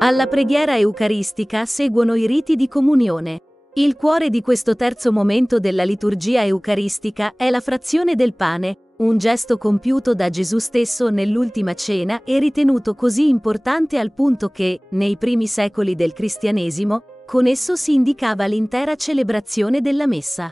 Alla preghiera eucaristica seguono i riti di comunione. Il cuore di questo terzo momento della liturgia eucaristica è la frazione del pane, un gesto compiuto da Gesù stesso nell'ultima cena e ritenuto così importante al punto che, nei primi secoli del cristianesimo, con esso si indicava l'intera celebrazione della messa.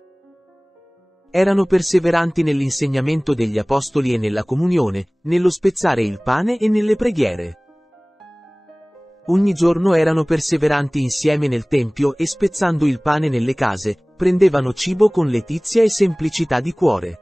Erano perseveranti nell'insegnamento degli apostoli e nella comunione, nello spezzare il pane e nelle preghiere. Ogni giorno erano perseveranti insieme nel Tempio e spezzando il pane nelle case, prendevano cibo con letizia e semplicità di cuore.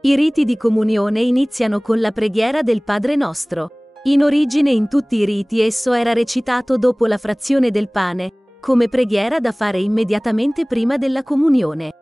I riti di comunione iniziano con la preghiera del Padre nostro. In origine in tutti i riti esso era recitato dopo la frazione del pane, come preghiera da fare immediatamente prima della comunione.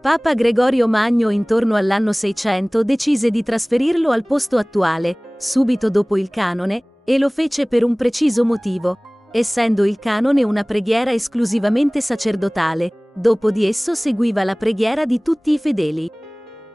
Papa Gregorio Magno intorno all'anno 600 decise di trasferirlo al posto attuale, subito dopo il canone, e lo fece per un preciso motivo, essendo il canone una preghiera esclusivamente sacerdotale, dopo di esso seguiva la preghiera di tutti i fedeli.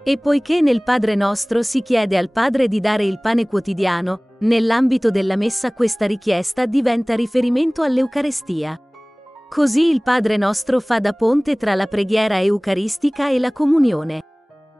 E poiché nel Padre nostro si chiede al Padre di dare il pane quotidiano, nell'ambito della messa questa richiesta diventa riferimento all'Eucarestia. Così il Padre nostro fa da ponte tra la preghiera eucaristica e la comunione.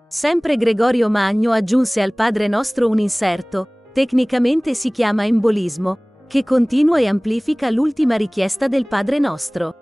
Sempre Gregorio Magno aggiunse al Padre nostro un inserto, tecnicamente si chiama embolismo, che continua e amplifica l'ultima richiesta del Padre nostro.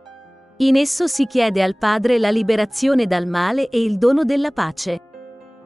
In esso si chiede al Padre la liberazione dal male e il dono della pace.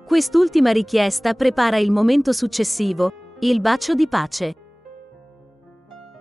Quest'ultima richiesta prepara il momento successivo, il bacio di pace.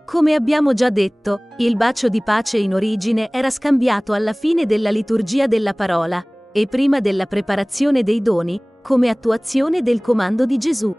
Come abbiamo già detto, il bacio di pace in origine era scambiato alla fine della liturgia della parola, e prima della preparazione dei doni, come attuazione del comando di Gesù.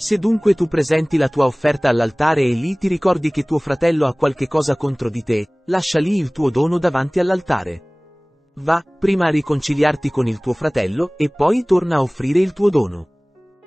Se dunque tu presenti la tua offerta all'altare e lì ti ricordi che tuo fratello ha qualche cosa contro di te, lascia lì il tuo dono davanti all'altare. Va, prima a riconciliarti con il tuo fratello, e poi torna a offrire il tuo dono.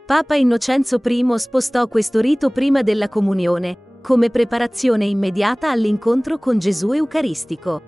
Papa Innocenzo I spostò questo rito prima della comunione, come preparazione immediata all'incontro con Gesù Eucaristico.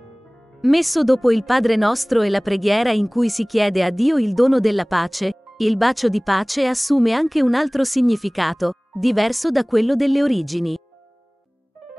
Messo dopo il Padre nostro e la preghiera in cui si chiede a Dio il dono della pace, il bacio di pace assume anche un altro significato, diverso da quello delle origini.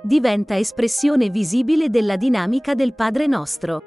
Diventa espressione visibile della dinamica del Padre nostro.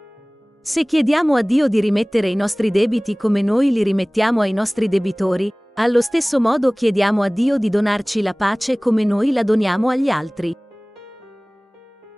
Se chiediamo a Dio di rimettere i nostri debiti come noi li rimettiamo ai nostri debitori, allo stesso modo chiediamo a Dio di donarci la pace come noi la doniamo agli altri.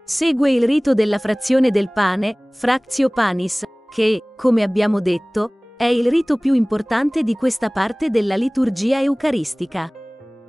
Segue il rito della frazione del pane, Fractio Panis, che, come abbiamo detto, è il rito più importante di questa parte della liturgia eucaristica.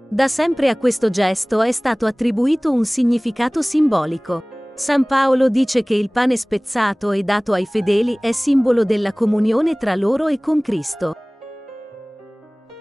Da sempre a questo gesto è stato attribuito un significato simbolico. San Paolo dice che il pane spezzato e dato ai fedeli è simbolo della comunione tra loro e con Cristo.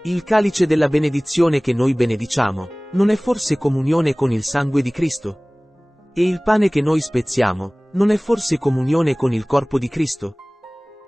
Il calice della benedizione che noi benediciamo, non è forse comunione con il sangue di Cristo? E il pane che noi spezziamo, non è forse comunione con il corpo di Cristo?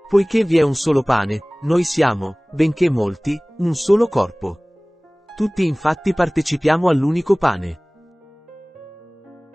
Poiché vi è un solo pane, noi siamo, benché molti, un solo corpo. Tutti infatti partecipiamo all'unico pane.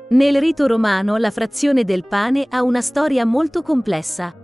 Nel rito romano la frazione del pane ha una storia molto complessa.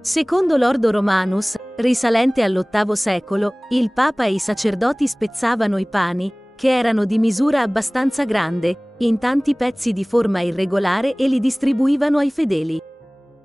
Secondo l'Ordo Romanus, risalente all'VIII secolo, il Papa e i sacerdoti spezzavano i pani, che erano di misura abbastanza grande, in tanti pezzi di forma irregolare e li distribuivano ai fedeli.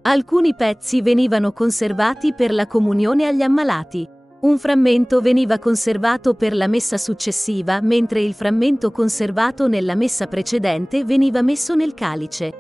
Alcuni pezzi venivano conservati per la comunione agli ammalati, un frammento veniva conservato per la messa successiva mentre il frammento conservato nella messa precedente veniva messo nel calice.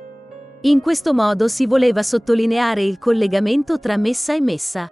In questo modo si voleva sottolineare il collegamento tra messa e messa.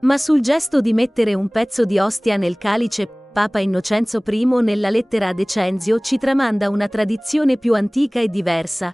Ma sul gesto di mettere un pezzo di ostia nel calice, Papa Innocenzo I nella lettera a Decenzio ci tramanda una tradizione più antica e diversa,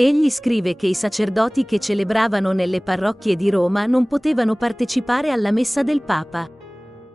Egli scrive che i sacerdoti che celebravano nelle parrocchie di Roma non potevano partecipare alla messa del Papa.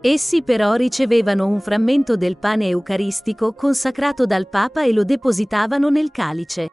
Essi però ricevevano un frammento del pane eucaristico consacrato dal Papa e lo depositavano nel calice.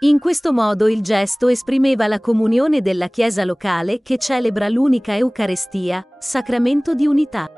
In questo modo il gesto esprimeva la comunione della Chiesa locale che celebra l'unica Eucarestia, sacramento di unità.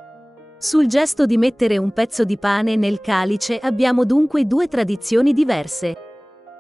Sul gesto di mettere un pezzo di pane nel calice abbiamo dunque due tradizioni diverse.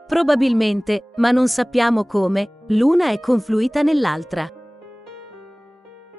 Probabilmente, ma non sappiamo come, l'una è confluita nell'altra.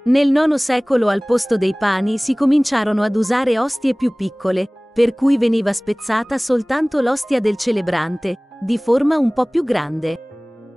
Nel IX secolo al posto dei pani si cominciarono ad usare ostie più piccole, per cui veniva spezzata soltanto l'ostia del celebrante, di forma un po' più grande.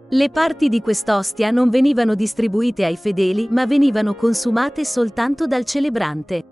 Le parti di quest'ostia non venivano distribuite ai fedeli ma venivano consumate soltanto dal celebrante.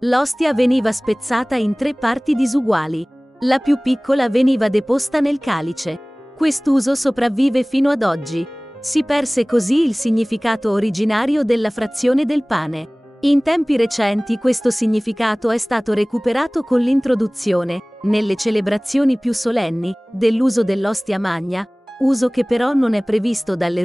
L'ostia veniva spezzata in tre parti disuguali. La più piccola veniva deposta nel calice. Quest'uso sopravvive fino ad oggi. Si perse così il significato originario della frazione del pane. In tempi recenti questo significato è stato recuperato con l'introduzione, nelle celebrazioni più solenni, dell'uso dell'ostia magna, uso che però non è previsto dalle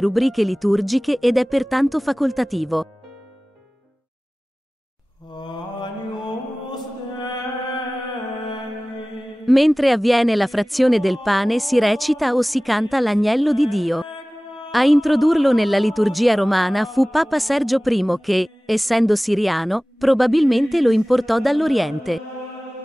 rubriche liturgiche ed è pertanto facoltativo. Mentre avviene la frazione del pane si recita o si canta l'agnello di Dio. A introdurlo nella liturgia romana fu Papa Sergio I che, essendo siriano, probabilmente lo importò dall'Oriente.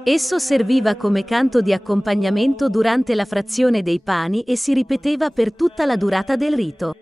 Esso serviva come canto di accompagnamento durante la frazione dei pani e si ripeteva per tutta la durata del rito.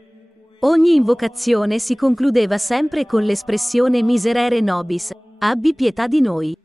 Ogni invocazione si concludeva sempre con l'espressione Miserere nobis, abbi pietà di noi.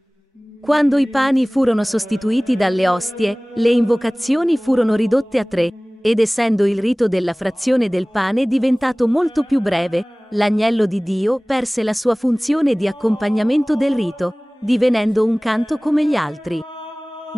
Quando i pani furono sostituiti dalle ostie, le invocazioni furono ridotte a tre, ed essendo il rito della frazione del pane diventato molto più breve, l'agnello di Dio perse la sua funzione di accompagnamento del rito, divenendo un canto come gli altri.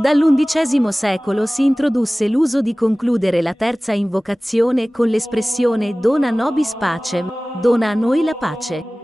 Dall'undicesimo secolo si introdusse l'uso di concludere la terza invocazione con l'espressione Dona nobis pacem, dona a noi la pace.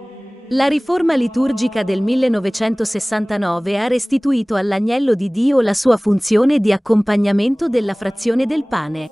La riforma liturgica del 1969 ha restituito all'agnello di Dio la sua funzione di accompagnamento della frazione del pane.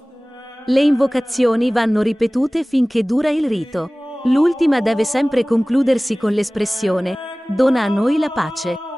Le invocazioni vanno ripetute finché dura il rito. L'ultima deve sempre concludersi con l'espressione Dona a noi la pace.